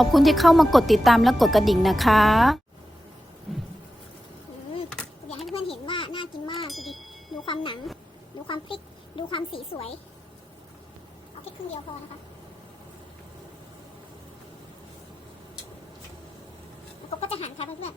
ขอบคุณที่เข้ามากดติดตามและกดกระดิ่งนะคะอยากให้เพื่อนเห็นว่าน่ากินมากดูดิดูความหนัง ดูความพริก ดูความสีสวย เอาแค่ครึ่งเดียวพอนะคะแล้วก็จะหั่นค่ะเพื่อน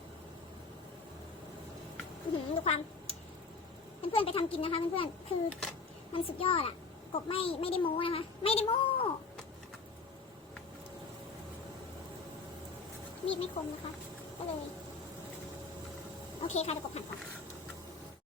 ๆดูความ เพื่อนๆไปทำกินนะคะเพื่อนๆคือมันสุดยอดอะกบไม่ไม่ได้โม้นะคะ ไม่ได้โม้ มีดไม่คมนะคะ ก็เลย โอเคค่ะเดี๋ยวกบหั่นก่อน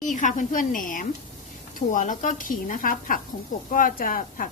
นี่ค่ะเพื่อนๆแหนม ถั่วแล้วก็ขิงนะคะ ผักของกบก็จะผัก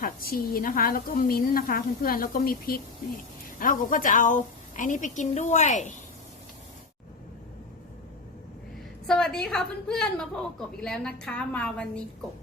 ผักชีนะคะ แล้วก็มิ้นท์นะคะ เพื่อนๆแล้วก็มีพริกนี่แล้วกบก็จะเอาไอ้นี้ไปกินด้วย สวัสดีค่ะเพื่อนๆมาพบกับกบอีกแล้วนะคะ มาวันนี้กบ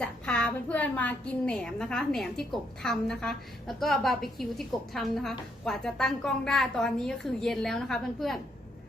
จะพาเพื่อนๆมากินแหนมนะคะ แหนมที่กบทำนะคะ แล้วก็บาร์บีคิวที่กบทำนะคะ กว่าจะตั้งกล้องได้ตอนนี้ก็คือเย็นแล้วนะคะเพื่อน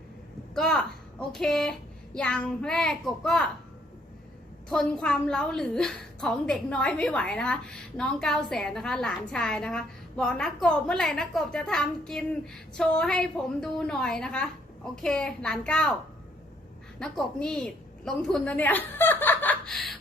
ๆ ก็โอเค อย่างแรกกบก็ทนความเล้าหรือของเด็กน้อยไม่ไหวนะคะ น้องเก้าแสนนะคะ หลานชายนะคะ บอกนักกบเมื่อไหร่นักกบจะทำกินโชว์ให้ผมดูหน่อยนะคะ โอเค หลานเก้านักกบนี่ ลงทุนนะเนี่ย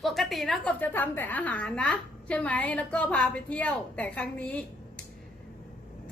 ปกตินักบจะทำแต่อาหารนะ ใช่ไหมแล้วก็พาไปเที่ยว แต่ครั้งนี้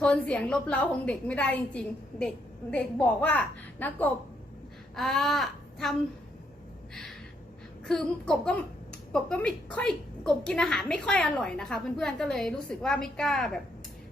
ทนเสียงลบเล้าของเด็กไม่ได้จริง ๆ เด็กเด็กบอกว่านักกบอ่าทำคือกบก็กบก็ไม่ค่อยกบกินอาหารไม่ค่อยอร่อยนะคะ เพื่อนๆก็เลยรู้สึกว่าไม่กล้าแบบ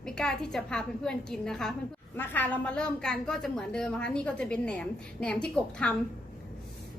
ไม่กล้าที่จะพาเพื่อนๆกินนะคะเพื่อนๆมาค่ะเรามาเริ่มกันก็จะเหมือนเดิมนะคะ นี่ก็จะเป็นแหนมแหนมที่กบทำ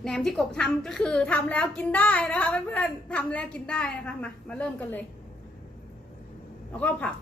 แหนมที่กบทำก็คือทำแล้วกินได้นะคะเพื่อนๆทำแล้วกินได้นะคะมามาเริ่มกันเลย แล้วก็ผัก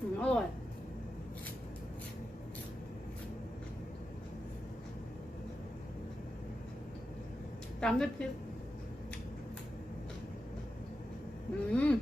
อืมอร่อยตามด้วยพริกอืม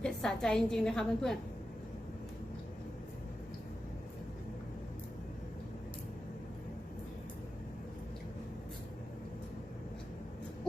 เผ็ดสะใจจริงๆนะคะเพื่อนๆ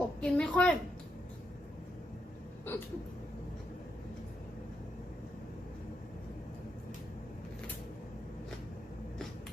บกินไม่ค่อย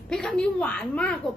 พริกอันนี้หวานมากกบ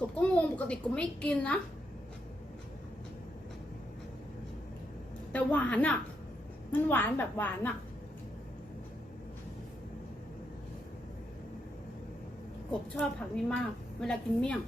กบก็งงปกติกบไม่กินนะ แต่หวานอะ่ะ มันหวานแบบหวานอะ่ะ กบชอบผักนี้มาก เวลากินเมี่ยง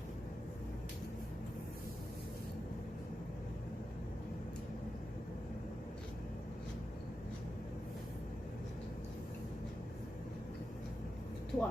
ถั่ว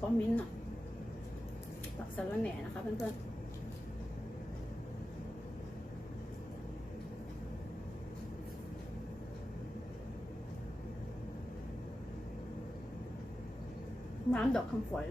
ขอ มิ้นท์หน่อยตักสาระแหน่นะคะเพื่อนๆน้ำดอกคำฝอย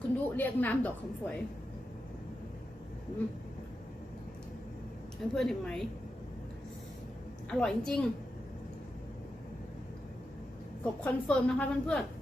คุณดุเรียกน้ำดอกคำฝอยเพื่อนเห็นไหม อร่อยจริงๆกบคอนเฟิร์มนะคะเพื่อนๆ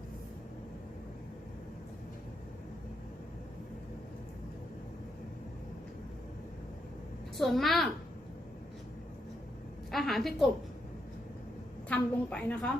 ส่วนมาก อาหารที่กบทำลงไปนะคะ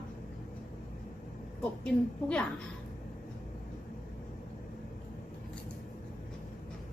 กบกินทุกอย่าง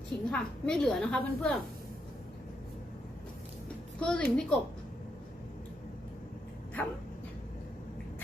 ขิงค่ะ ไม่เหลือนะคะเพื่อนๆคือสิ่งที่กบ ทำ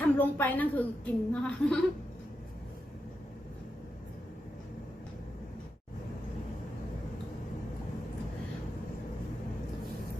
ทำลงไปนั่นคือกินนะคะ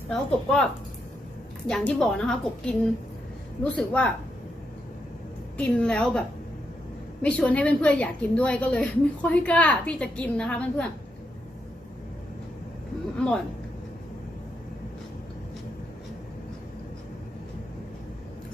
แล้วกบก็อย่างที่บอกนะคะ กบกิน รู้สึกว่า กินแล้วแบบ ไม่ชวนให้เพื่อนๆอยากกินด้วยก็เลย ไม่ค่อยกล้าที่จะกินนะคะเพื่อนๆอืมอร่อย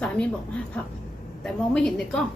สามีบอกว่าผัก แต่มองไม่เห็นในกล้อง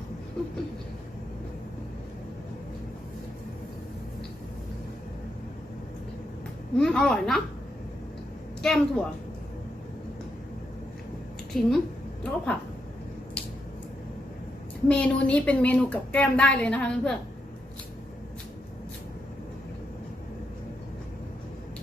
อืมอร่อยนะ แก้มถั่วขิงแล้วก็ผัก เมนูนี้เป็นเมนูกับแก้มได้เลยนะคะเพื่อนๆ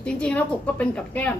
จริงๆแล้วกบก็เป็นกับแก้ม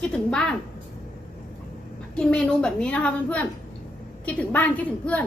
คิดถึงบ้าน กินเมนูแบบนี้นะคะเพื่อนๆคิดถึงบ้านคิดถึงเพื่อน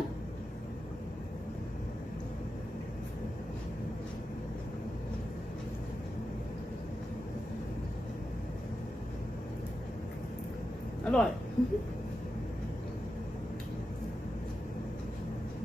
อร่อย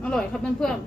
อร่อยครับเพื่อนๆ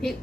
พริก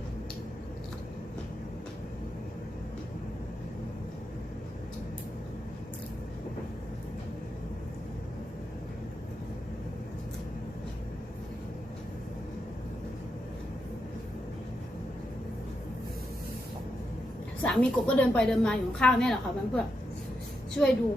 สามีกบก็เดินไปเดินมาอยู่ข้างๆเนี่ยแหละค่ะเพื่อนๆช่วยดู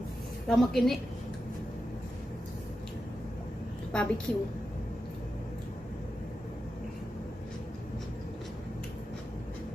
เรามากินนี่บาร์บีคิว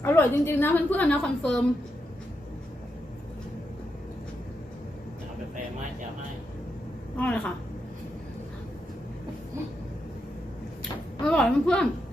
อร่อยจริงๆนะเพื่อนๆนะคอนเฟิร์มเอาไปแปรไม้จะให้อร่อยค่ะ อร่อยเพื่อนๆ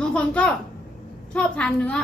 บาง คนก็ชอบทานเนื้อ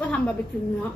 ก็ทำบาร์บีคิวเนื้อ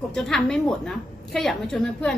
กบจะทำไม่หมดนะแค่อยากมาชวนเพื่อน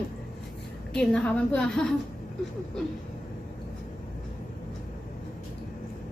กินนะคะเพื่อนๆ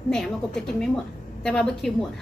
แหนมกบจะกินไม่หมด แต่บาร์บีคิวหมด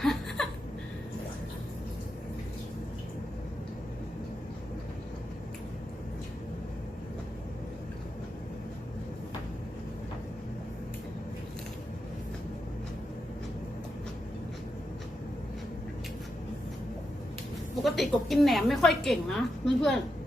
ปกติกบกินแหนมไม่ค่อย เก่งนะเพื่อนๆ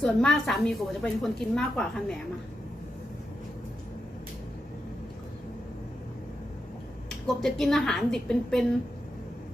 ส่วนมากสามีกบจะเป็นคนกินมากกว่าค่ะแหนมอะกบจะกินอาหารดิบเป็นเป็น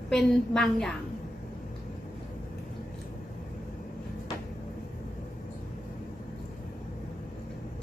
เป็นบางอย่าง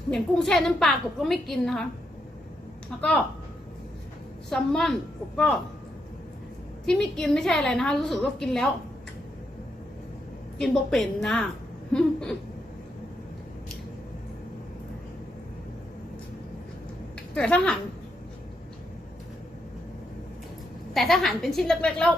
อย่างกุ้งแช่น้ำปลากบก็ไม่กินนะคะ แล้วก็แซลมอนผมก็ ที่ไม่กินไม่ใช่อะไรนะคะ รู้สึกว่ากินแล้ว กินโบเป็นนะแต่ถ้าหั่นแต่ถ้าหั่นเป็นชิ้นเล็กๆแล้ว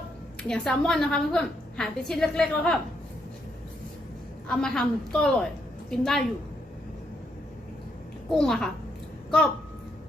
อย่างแซลมอนนะคะเพื่อนๆหั่นเป็นชิ้นเล็กๆแล้วก็เอามาทำก็อร่อย กินได้อยู่ กุ้งอะค่ะ ก็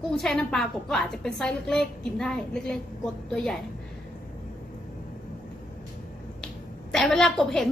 กุ้งแช่น้ำปลากบก็อาจจะเป็นไซส์เล็ก ๆ กินได้ เล็ก ๆ กดตัวใหญ่ แต่เวลากบเห็น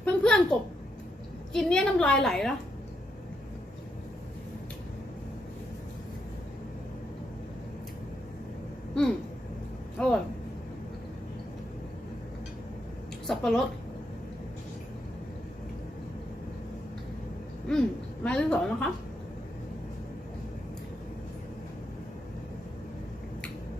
เพื่อนๆกบ กินเนี่ยน้ำลายไหลนะอืมอร่อยสับปะรด อืมมาที่สองนะคะ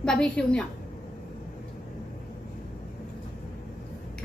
บาร์บีคิวเนี่ย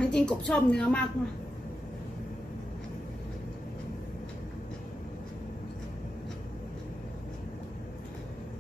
จริงๆกบชอบเนื้อมากนะ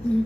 อืม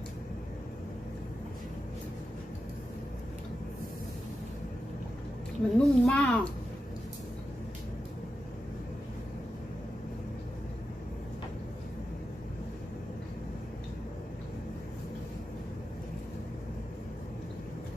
มันนุ่มมาก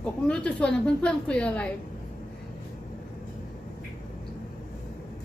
กบก็ไม่รู้จะชวนเพื่อนๆคุยอะไร พร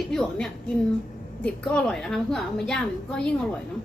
ิกหยวกเนี่ย กินดิบก็อร่อยนะคะเพื่อเอามาย่างก็ยิ่งอร่อยเนาะ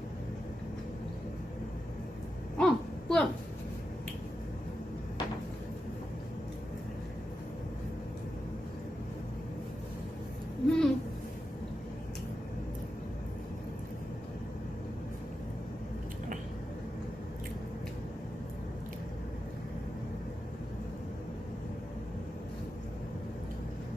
อ๋อเพื่อน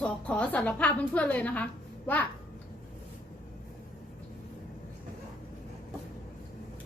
กบสอขอสารภาพเพื่อนๆเลยนะคะ ว่า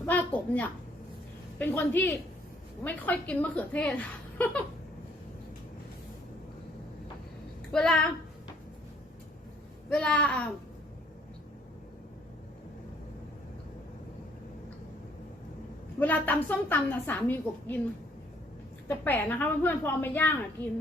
ว่ากบเนี่ย เป็นคนที่ไม่ค่อยกินมะเขือเทศ เวลา เวลาอ่าเวลาตำส้มตำนะสามีกบกินแต่แปลกนะคะเพื่อนๆพอมาย่างอะกิน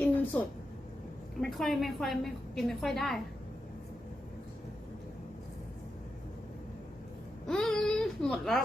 กินสด ไม่ค่อยไม่ค่อยไม่กินไม่ค่อยได้ อืมหมดแล้ว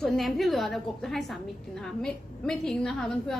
ส่วนแหนมที่เหลือเดี๋ยวกบจะให้สามีกินนะคะ ไม่ไม่ทิ้งนะคะเพื่อนมื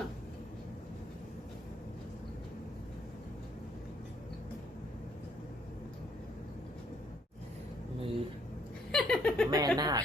แม่นาค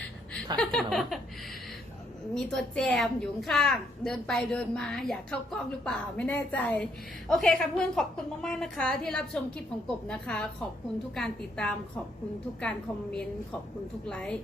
ทักขนมๆมีตัวแจมอยู่ข้าง เดินไปเดินมาอยากเข้ากล้องหรือเปล่าไม่แน่ใจ โอเคค่ะเพื่อนขอบคุณมากๆนะคะ ที่รับชมคลิปของกบนะคะ ขอบคุณทุกการติดตาม ขอบคุณทุกการคอมเมนต์ขอบคุณทุกไลค์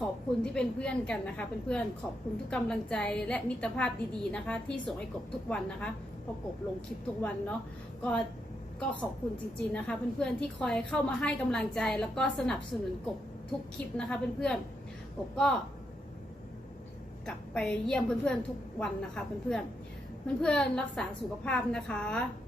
ขอบคุณที่เป็นเพื่อนกันนะคะเพื่อนๆขอบคุณทุกกำลังใจและมิตรภาพดีๆนะคะ ที่ส่งให้กบทุกวันนะคะเพราะกบลงคลิปทุกวันเนาะก็ ก็ขอบคุณจริงๆนะคะเพื่อนๆที่คอยเข้ามาให้กำลังใจ แล้วก็สนับสนุนกบทุกคลิปนะคะเพื่อนๆกบก็กลับไปเยี่ยมเพื่อนๆทุกวันนะคะเพื่อนๆเพื่อนๆรักษาสุขภาพนะคะ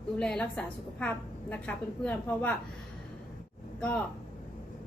ดูแลรักษาสุขภาพนะคะเพื่อนๆเพราะว่าก็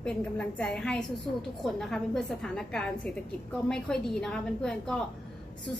เป็นกำลังใจให้สู้ๆทุกคนนะคะเพื่อนๆสถานการณ์เศรษฐกิจก็ไม่ค่อยดีนะคะเพื่อนๆก็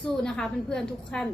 สู้ๆนะคะเพื่อนๆทุกท่าน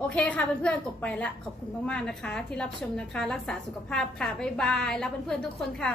โอเคค่ะเพื่อนๆกบไปละขอบคุณมากๆนะคะ ที่รับชมนะคะ รักษาสุขภาพค่ะบ๊ายบายรับเพื่อนๆทุกคนค่ะ